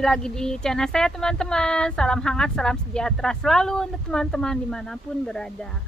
kembali lagi di channel saya teman-teman. Salam hangat, salam sejahtera selalu untuk teman-teman di mana pun berada.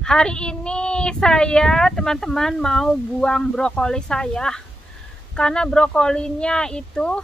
Hari ini saya teman-teman mau buang brokoli saya. Karena brokolinya itu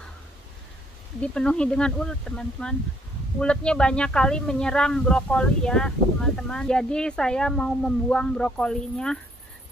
dipenuhi dengan ulet teman-teman. Uletnya banyak kali menyerang brokoli ya teman-teman. Jadi saya mau membuang brokolinya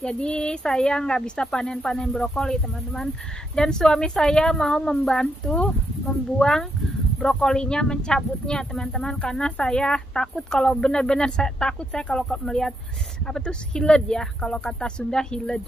jadi saya nggak bisa panen-panen brokoli teman-teman. Dan suami saya mau membantu membuang brokolinya mencabutnya teman-teman. Karena saya takut kalau benar-benar saya takut saya kalau melihat apa tuh hiled ya. Kalau kata Sunda hiled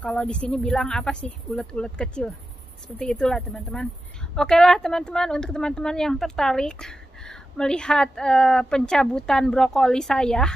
kalau di sini bilang apa sih? Ulet-ulet kecil. Seperti itulah teman-teman. Oke lah teman-teman. Untuk teman-teman yang tertarik melihat uh, pencabutan brokoli saya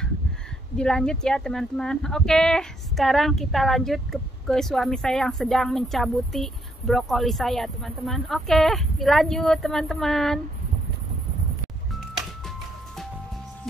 dilanjut ya teman-teman. Oke sekarang kita lanjut ke, ke suami saya yang sedang mencabuti brokoli saya teman-teman. Oke dilanjut teman-teman.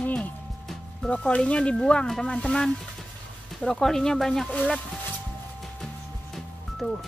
Nih brokolinya dibuang teman-teman. Brokolinya banyak ulet. Tuh.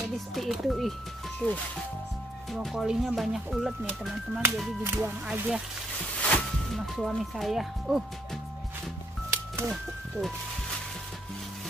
Jadi seperti itu ih. Tuh. Brokolinya banyak ulet nih teman-teman. Jadi dibuang aja sama suami saya. Uh. Tuh tuh.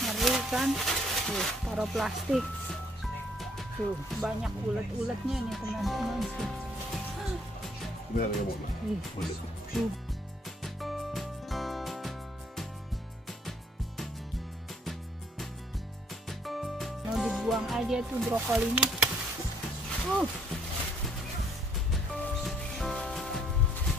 Ngeri kan? Tuh taruh plastik. Tuh banyak ulet-uletnya nih teman-teman. Tuh tuh. Mau dibuang aja tuh brokolinya. Uh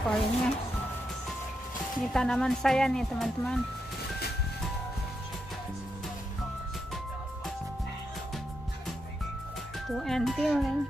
brokolinya ini tanaman saya nih teman-teman. Tuh entil nih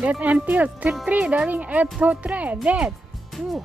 That until three darling at two three that tuh.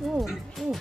Tuh tuh.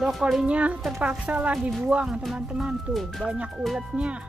Brokolinya terpaksa lah dibuang teman-teman. Tuh banyak uletnya.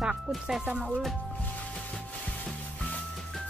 Takut saya sama ulet.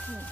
Tuh.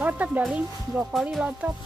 lotok darling brokoli lotok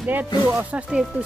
dia tuh also still to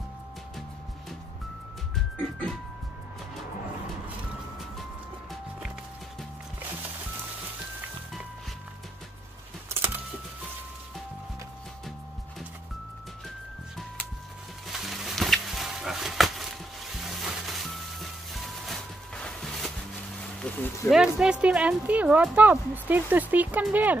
There's they still empty, lot of still to sticken there.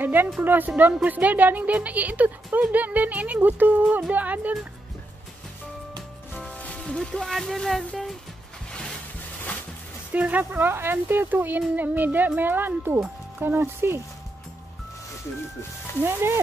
And then close, don't close there, darling. Then itu, oh, then, then ini gutu the other, gutu other there. Still have uh, empty to in middle melon too. Cannot see. Yeah,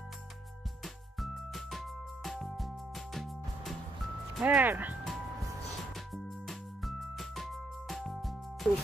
Tuh.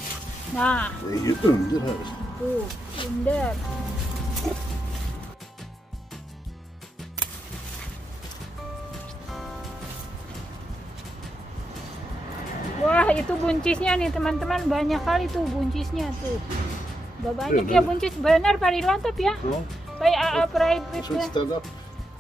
Nah, under tuh, under. Wah, itu buncisnya nih teman-teman banyak kali tuh buncisnya tuh. Udah banyak ya buncis benar Pak Lantap ya. Uh, afraid with the,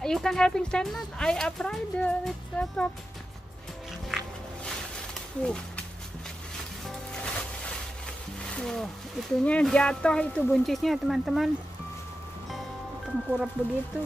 you can helping stand up. I uh, with the Tuh. Tuh, itunya jatuh itu buncisnya teman-teman. Tengkurap begitu.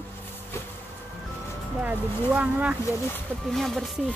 Ya dibuang lah jadi sepertinya bersih.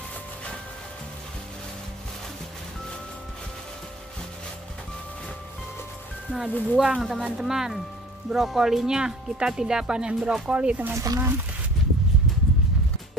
Nah, dibuang teman-teman. Brokolinya kita tidak panen brokoli, teman-teman.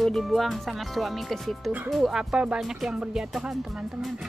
Tuh dibuang sama suami ke situ. Uh, apel banyak yang berjatuhan, teman-teman.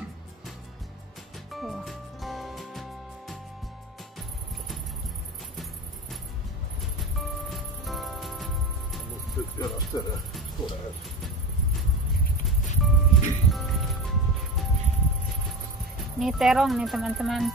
Ini terong nih, teman-teman.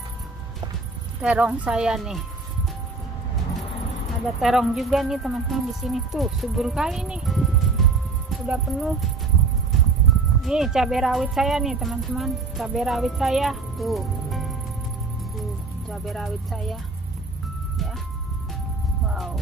Terong saya nih. Ada terong juga nih, teman-teman di sini tuh. Subur kali nih. Udah penuh. Nih cabai rawit saya nih, teman-teman. Cabai rawit saya tuh. Tuh, cabai rawit saya. Ya. Wow.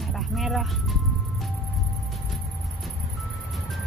Merah-merah.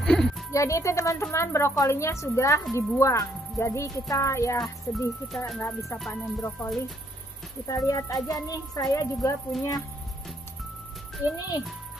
Jadi itu teman-teman brokolinya sudah dibuang. Jadi kita ya sedih kita nggak bisa panen brokoli. Kita lihat aja nih, saya juga punya ini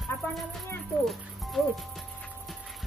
apa namanya tuh. Tuh.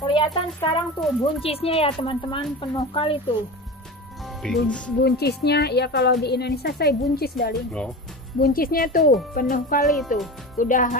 Kelihatan sekarang tuh buncisnya ya teman-teman penuh kali tuh. Bun- Beans. buncisnya ya kalau di Indonesia saya buncis kali. Ja. Buncisnya tuh penuh kali tuh. Udah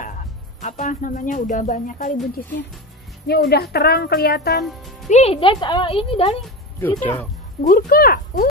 apa namanya? Udah banyak kali buncisnya. Ini udah terang kelihatan. Ih, dat uh, ini dari Gurka. gurka. Uh.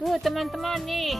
Tuh teman-teman nih,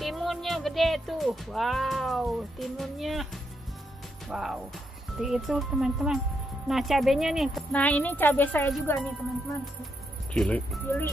timunnya gede tuh. Wow, timunnya. Wow. Seperti itu teman-teman. Nah, cabenya nih. Nah, ini cabai saya juga nih teman-teman. Chili. Chili.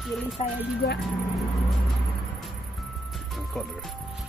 Chili saya juga.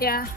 Ya.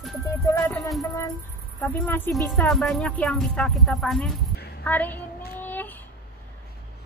Seperti itulah teman-teman. Tapi masih bisa banyak yang bisa kita panen. Hari ini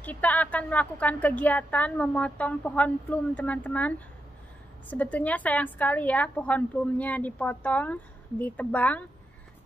kita akan melakukan kegiatan memotong pohon plum teman-teman. Sebetulnya sayang sekali ya pohon plumnya dipotong, ditebang.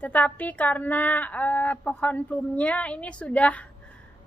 Tetapi karena eh, pohon plumnya ini sudah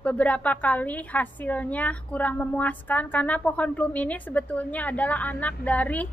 beberapa kali hasilnya kurang memuaskan karena pohon plum ini sebetulnya adalah anak dari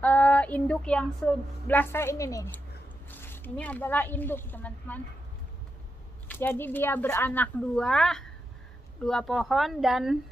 eh, induk yang sebelah saya ini nih. Ini adalah induk teman-teman. Jadi dia beranak dua, dua pohon dan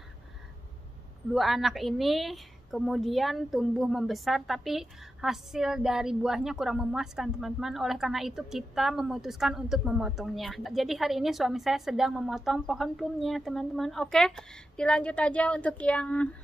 dua anak ini kemudian tumbuh membesar tapi hasil dari buahnya kurang memuaskan teman-teman oleh karena itu kita memutuskan untuk memotongnya jadi hari ini suami saya sedang memotong pohon plumnya teman-teman oke dilanjut aja untuk yang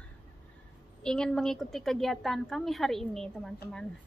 ingin mengikuti kegiatan kami hari ini teman-teman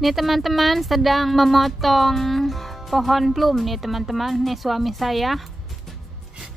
Nih teman-teman sedang memotong pohon plum nih teman-teman. Nih suami saya.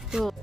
Tuh.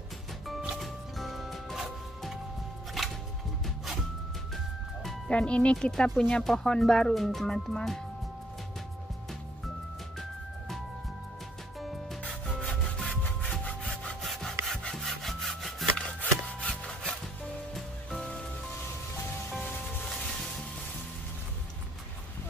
Dan ini kita punya pohon baru nih teman-teman.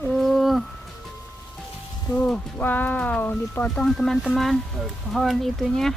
Uh. Tuh, wow, dipotong teman-teman. Pohon itunya.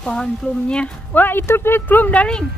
Pohon plumnya. Wah, itu plum, darling.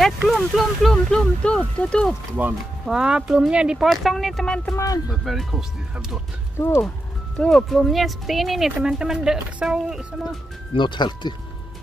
Red plum, plum, plum, plum. Tuh, tuh, tuh. One, Wah, plumnya dipotong nih, teman-teman. but very costly. Have not. Tuh. Tuh, plumnya seperti ini nih, teman-teman. So, semua. Not healthy.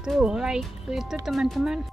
Tuh, like itu teman-teman.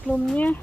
Plumnya.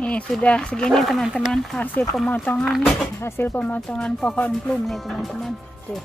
Nih sudah segini teman-teman. Hasil pemotongan hasil pemotongan pohon plum nih teman-teman. Tuh.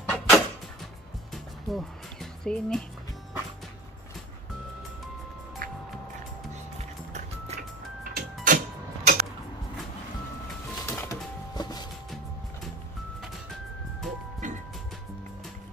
Tuh seperti ini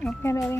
Oke, dari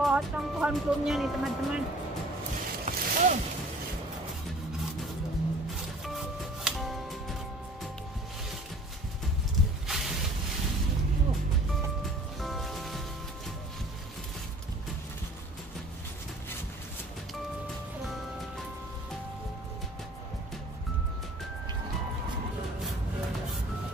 potong pohon plumnya nih teman-teman. Oh.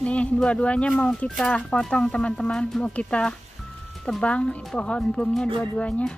Nih, dua-duanya mau kita potong teman-teman, mau kita tebang pohon plumnya dua-duanya.